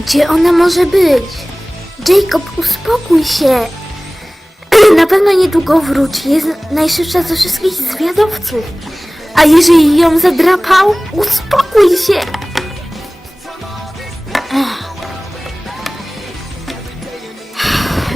Gdzie ona może być? Jacob, uspokój się. Na pewno niedługo wróci. Jest najszybsza ze wszystkich zwiadowców. A jeżeli ją zadrapał, uspokój się.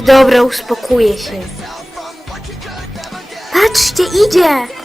Dobra, uspokoję się. Patrzcie, idzie!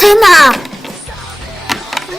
Atena!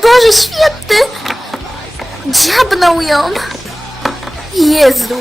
Boże święty! Dziabnął ją! Jezu!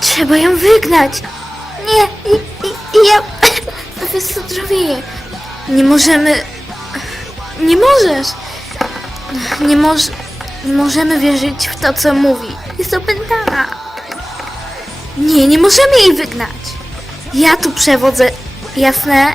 Trzeba ją wygnać! Nie, i, i, i ja wyzdrowieję. Nie możemy... Nie możesz! Nie, moż, nie możemy wierzyć w to, co mówi. Jest opętana. Nie, nie możemy jej wygnać. Ja tu przewodzę, jasne?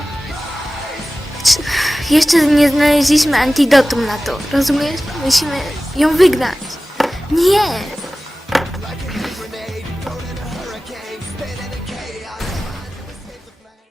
Jeszcze nie znaleźliśmy antidotum na to, rozumiesz? Musimy ją wygnać. Nie!